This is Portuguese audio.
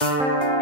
Música